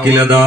വക്കിലതാ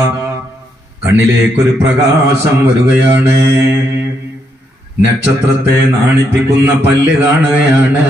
കണ്ണിലേക്കൊരു പ്രകാശം വരികയാണ്. നക്ഷത്രത്തെ നാണിപ്പിക്കുന്ന പല്ല് കാണുകയാണ്.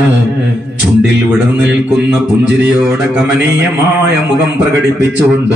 ചുണ്ടിൽ വിടർന്നു നിൽക്കുന്ന പുഞ്ചിരിയോടെ കമനീയമായ മുഖം പ്രകടിപ്പിച്ചുകൊണ്ട്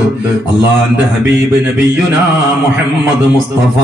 അള്ളാന്റെ ഹബീബ് നബിയുന മുഹമ്മദ് മുസ്തഫ.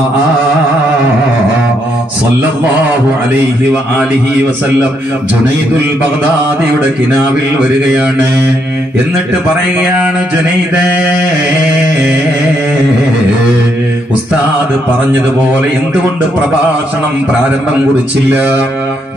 സല്ലല്ലാഹു അലൈഹി വസല്ലം ജുനൈദുൽ ബഗ്ദാദിയുടെ കിനാവിൽ വരികയാണ്. എന്നിട്ട് പറയുകയാണ് ജുനൈദേ ഉസ്താദ് പറഞ്ഞതുപോലെ എന്തുകൊണ്ട് പ്രഭാഷണം പ്രാരംഭം കുറിച്ചില്ല?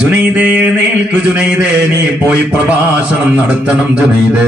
ജുനൈദേ നേൽക്കു ജുനൈദേ നീ പോയി പ്രഭാഷണം നടത്തണം ജുനൈദേ.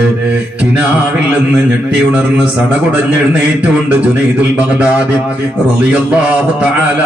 കിനാവിൽ നിന്ന് ഞെട്ടി ഉണർന്ന് സടകുടഞ്ഞെഴുന്നേറ്റുകൊണ്ട് ജുനൈദുൽ ബഗ്ദാദി റളിയല്ലാഹു തആല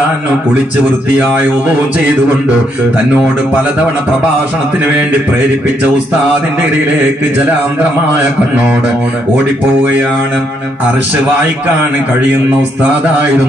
കുളിച്ച് വൃത്തിയായ ഉദൂ ചെയ്തുകൊണ്ട് തന്നോട് പലതവണ പ്രഭാഷണത്തിന് വേണ്ടി പ്രേരിപ്പിച്ച ഉസ്താദിന്റെ ഇടയിലേക്ക് ജലാന്തരമായ കണ്ണോട് ഓടിപ്പോവുകയാണ്. അർഷ് വായിക്കാൻ കഴിയുന്ന ഉസ്താദായിരുന്നു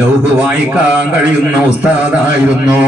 ലൗഹ് വായിക്കാൻ കഴിയുന്ന ഉസ്താദായിരുന്നു.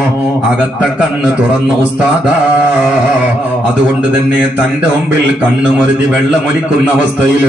അകത്ത കണ്ണ് തുറന്ന ഉസ്താദ. അതുകൊണ്ട് തന്നെ തന്റെ മുമ്പിൽ കണ്ണുമൊരുതി വെള്ളമൊലിക്കുന്ന അവസ്ഥയിൽ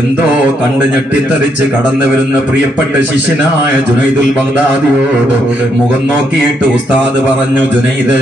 എന്തോ കണ്ട് ഞെട്ടിത്തെറിച്ച് കടന്നു വരുന്ന പ്രിയപ്പെട്ട ശിഷ്യനായ ജുനൈദുൽ ബഗ്ദാദിയോട് മുഖം നോക്കിയിട്ട് ഉസ്താദ് പറഞ്ഞു ജുനൈദ്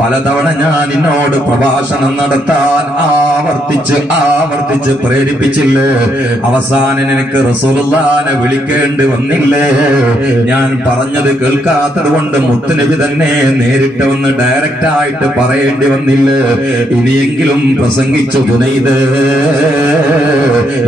പലതവണ ഞാൻ നിന്നോട് പ്രഭാഷണം നടത്താൻ ആവർത്തിച്ച് ആവർത്തിച്ച് പ്രേരിപ്പിച്ചില്ലേ? അവസാനം എനിക്ക് റസൂലുള്ളാനെ വിളിക്കേണ്ടി വന്നില്ലേ? ഞാൻ പറഞ്ഞത് കേൾക്കാത്തത് കൊണ്ട് മുത്തുനബി തന്നെ നേരിട്ട് വന്ന് ഡയറക്റ്റ് ആയിട്ട് പറയേണ്ടി വന്നില്ലേ? ഇനിയെങ്കിലും പ്രസംഗിച്ചു ജുനൈദ്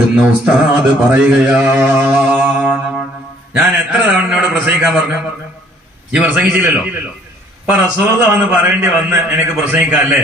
എന്ന് ഉസ്താദ് പറയുകയാണ് ഞാൻ എത്ര തവണ എന്നോട് പ്രസംഗിക്കാൻ പറഞ്ഞു? ഈ പ്രസംഗിച്ചില്ലല്ലോ. അപ്പൊ റസൂല വന്ന് പറയേണ്ടി വന്ന് എനിക്ക് പ്രസംഗിക്കാം അല്ലേ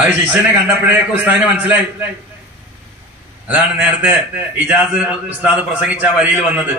അത് ശിഷ്യനെ കണ്ടപ്പോഴേക്കും ഉസ്താദിന് മനസ്സിലായി. അതാണ് നേരത്തെ ഇജാസ് ഉസ്താദ് പ്രസംഗിച്ച വരിയിൽ വന്നത്.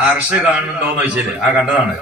അർഷ് കാണുന്നുണ്ടോന്ന് ചോദിച്ചില്ലേ? ആ കണ്ടതാണ്.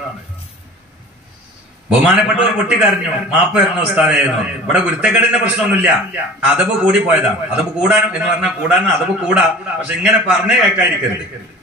ബഹുമാനപ്പെട്ടവർ പൊട്ടിക്കരഞ്ഞു മാപ്പ് വരുന്ന ഉസ്താദായിരുന്നു ഇവിടെ ഗുരുത്തക്കേടിന്റെ പ്രശ്നമൊന്നുമില്ല. അതവ് കൂടി പോയതാണ്. അതവ് കൂടാൻ എന്ന് പറഞ്ഞാൽ കൂടാൻ അതവ് കൂടാ. പക്ഷെ ഇങ്ങനെ പറഞ്ഞേ കേൾക്കാതിരിക്കരുത്.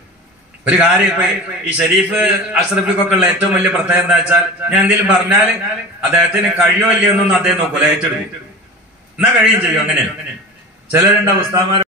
ഒരു കാര്യം ഇപ്പൊ ഈ ഷരീഫ് അഷ്റഫിക്കൊക്കെ ഉള്ള ഏറ്റവും വലിയ പ്രത്യേകത എന്താ വെച്ചാൽ ഞാൻ എന്തെങ്കിലും പറഞ്ഞാൽ അദ്ദേഹത്തിന് കഴിയോ ഇല്ലയോ എന്നൊന്നും അദ്ദേഹം നോക്കൂല. ഏറ്റെടുക്കും. എന്നാ കഴിയും ചെയ്യും? അങ്ങനെ. ചിലരുണ്ടാവും ഉസ്താമാർ